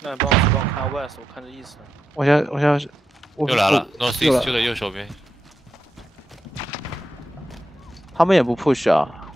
那你帮我去帮我看 West，我看这意思。我现在我现在是，我又来了我，North 又 East 来就在右手边。他们也不 push 啊。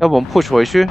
要不我们 push 回去？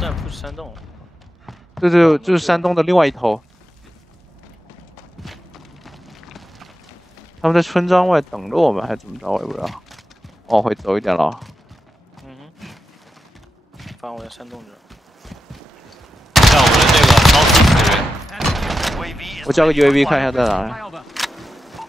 但不是山洞，对对，就是山洞的另外一头。他们在村庄外等着我们，还是怎么着？我也不知道。往回走一点了。嗯哼，反正我的山洞这儿。在我的这个，UAV is 我交个 UAV 看一下在哪。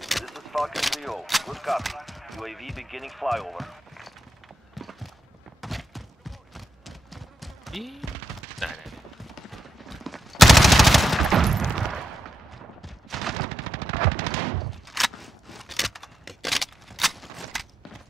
This is Falcon 3 Good copy. UAV beginning flyover. 咦，奶奶！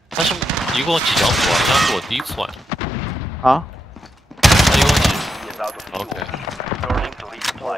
他是一共几条图啊？这张是我第一次玩。啊？他一共几 He is out of fuel.？OK，Returning to resupply.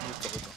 你走一走。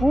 哦，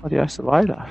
我的 S 歪了。